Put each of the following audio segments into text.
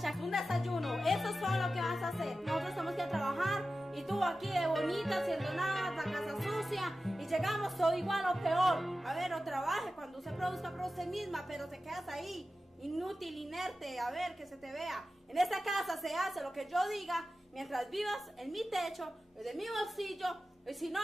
desayuno. Eso es todo lo que vas a hacer. Nosotros tenemos que trabajar y tú aquí de bonita, haciendo nada, la casa sucia y llegamos todo igual o peor. A ver, o trabaje, cuando usted produzca por usted misma, pero te quedas ahí, inútil, inerte, a ver, que se te vea. En esta casa se hace lo que yo diga mientras vivas en mi techo, de mi bolsillo, y si no,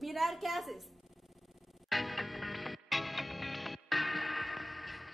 mira a ver qué haces.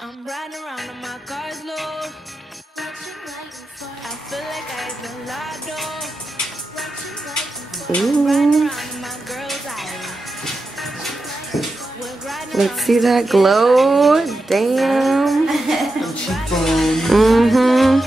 I'm riding around on my car's low. I feel like I hit the lotto. I'm riding around in my girl's eyes. We're riding Let's see that glow. Damn. Mm-hmm.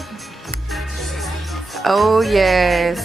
Oh yes.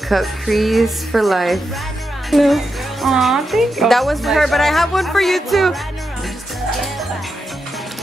Cut crease for life. No. Aw, thank you. That was for her, but I have one for you too.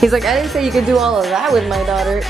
He's like, I didn't say you could do all of that with my daughter.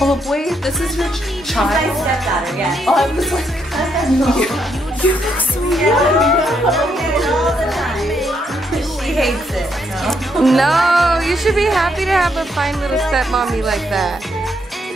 oh up, wait. This is your ch- child? stepdaughter, yeah. Oh, I'm just like, you you look so She hates it. No, you should be happy to have a fine little stepmommy like that.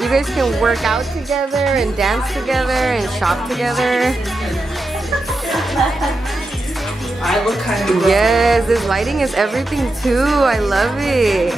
You guys can work out together and dance together and shop together. I look kind of Yes, this lighting is everything too. I love it.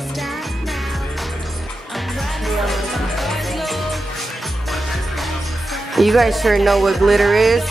You guys sure know what glitter is.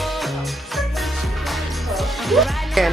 Okay,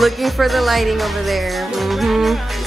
looking for the lighting over there. hmm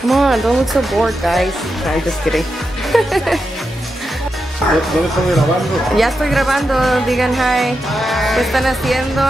Come on, don't look so bored, guys. I'm just kidding. ¿Dónde están grabando? Ya estoy grabando, digan hi. ¿Qué están haciendo?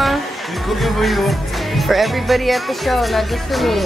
For. Everybody at the show, not just for me.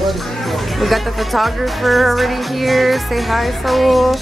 We got the photographer already here. Say hi, Saul.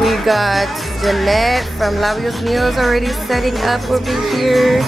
We got Jeanette from Labios Míos already setting up over here.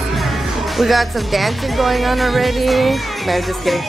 We got some dancing going on already. No, I'm just kidding.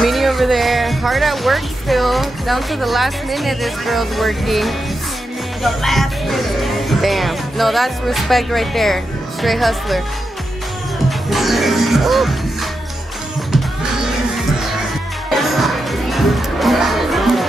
Minnie over there, hard at work still. Down to the last minute, this girl's working. The last minute. Damn. No, that's respect right there. Straight hustler.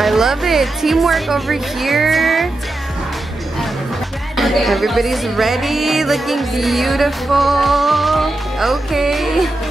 I love it. Teamwork over here. Everybody's ready, looking beautiful. Okay.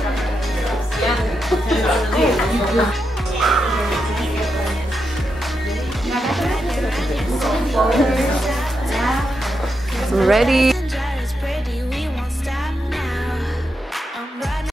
Ready.